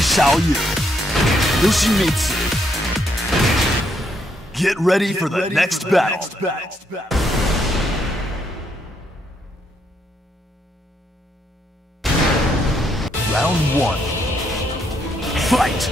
Xiaoyu, Yoshimitsu. Get ready for the next battle. Round one. Fight!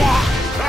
哇哈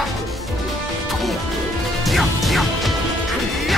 呀呀呀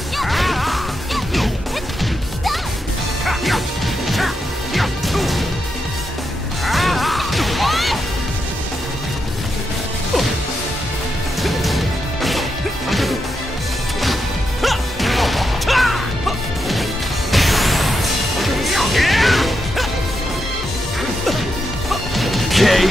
KO.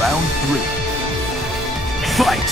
Round three. Fight!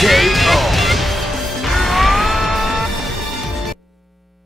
KO!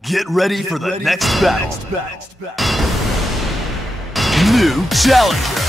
Get ready for the next battle. New challenger.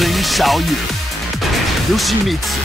Ling Xiaoyu. Yoshimitsu.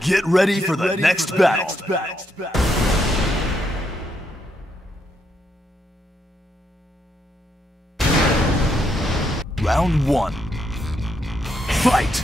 Get ready for the next battle. Round one. Fight!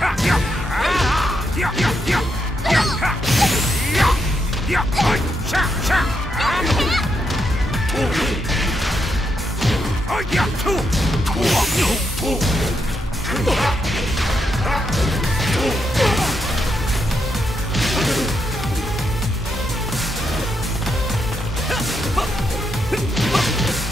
呀呀呀呀！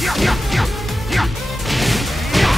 呀呀呀！呀！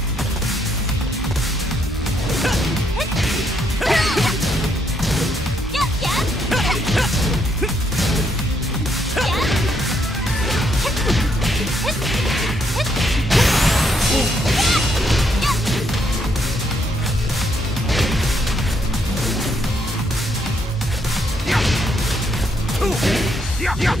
KO.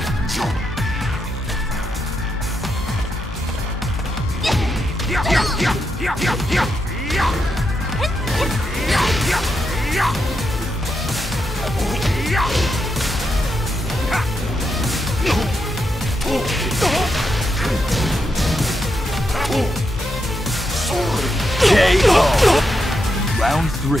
Round three.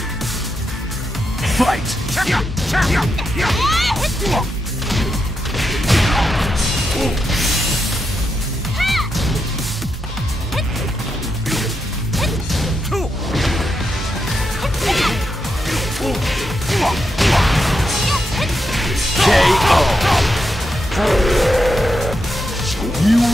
Fight! You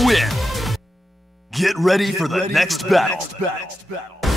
win. Get ready for the next battle.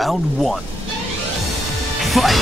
Round one. Fight!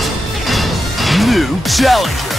New challenger!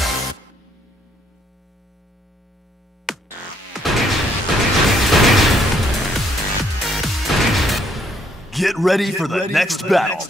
Get ready for the next battle.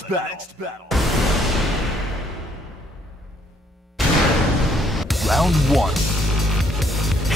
Round one.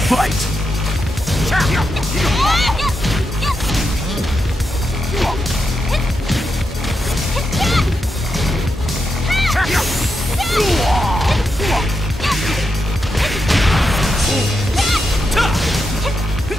Fight!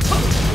Huh!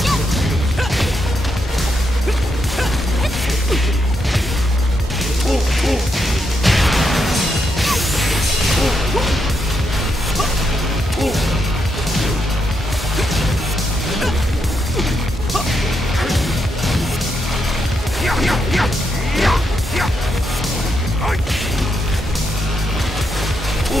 KO.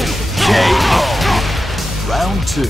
Round two.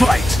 Fight!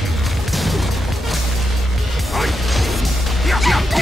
KO.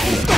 Oh!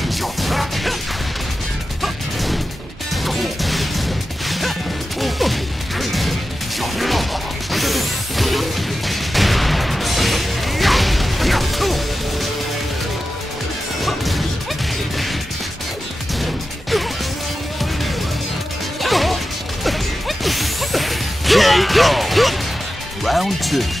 Round two.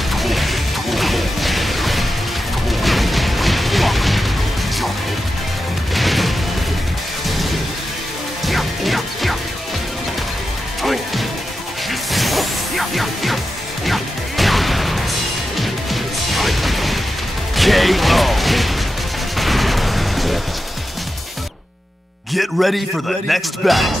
Get ready for the next battle.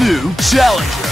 New challenger.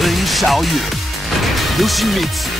Ling Xiaoyu. Yoshimitsu.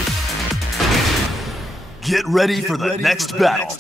Get ready for the next battle.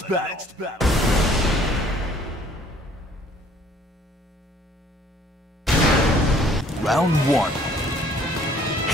Round one.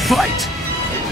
Fight!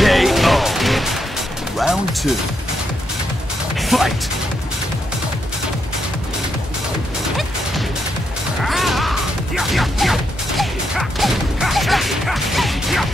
KO. Round two. Fight! Yeah, yeah, yeah. 看看看呀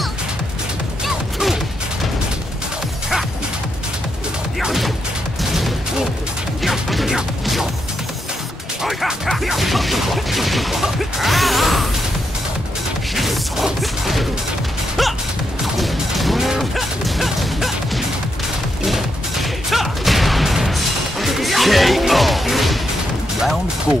Round four.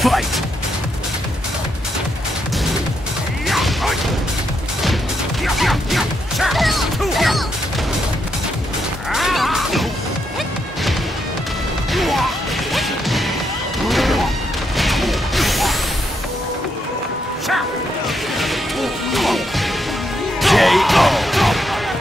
Fight! K.O.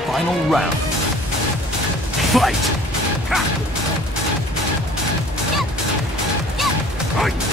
Final round. Fight! Great!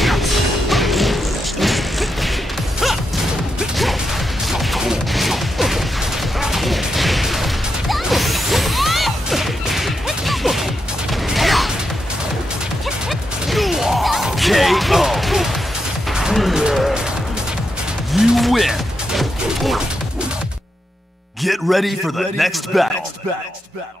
ready for the ready next for the battle. Next battle.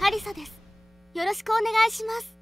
ハリサです。よろしくお願いします。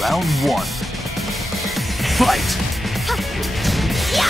Round 1 Fight! や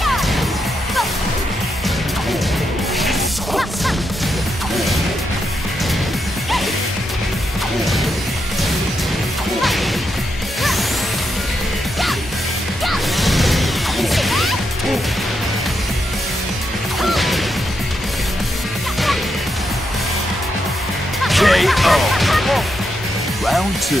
Round two.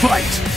Fight!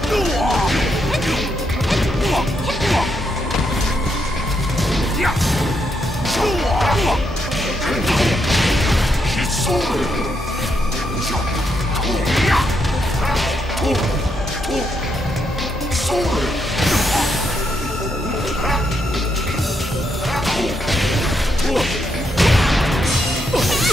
Fight!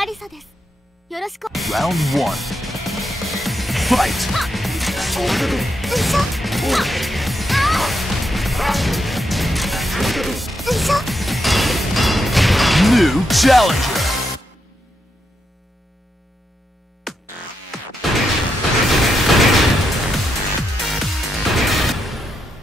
Harisa リサですよろしく Round one. Fight! うしょうしょ New challenger.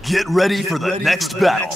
Get ready for the next battle.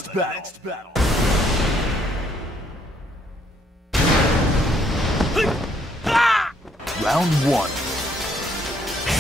Round one.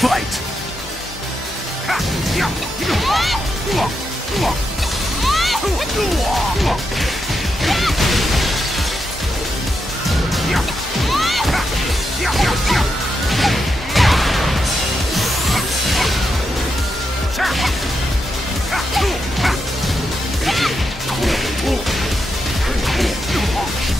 Fight!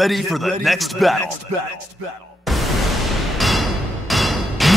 Get ready for the, next, battle.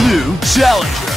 New challenger.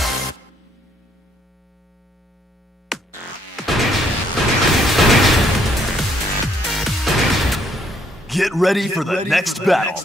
Get ready for the, next, battle.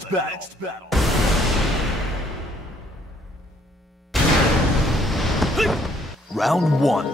Round one.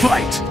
Fight!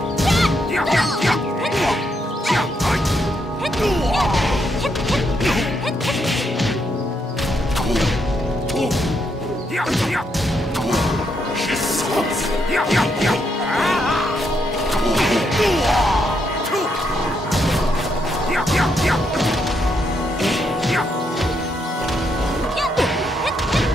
KO!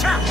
Fuck!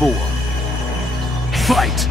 Four. Fight!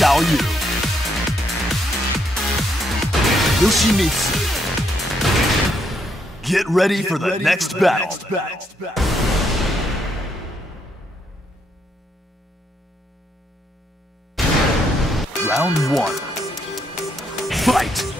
Ling Xiaoyu. Yoshimitsu. Get ready for the next battle. Round one. Fight!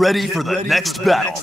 Get ready for the next battle.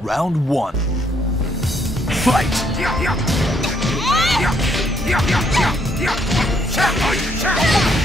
Round one. Fight!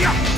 KO.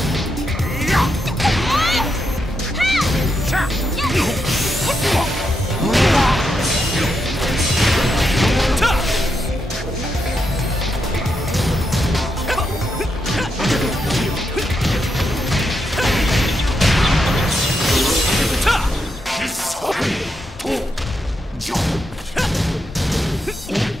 Oh.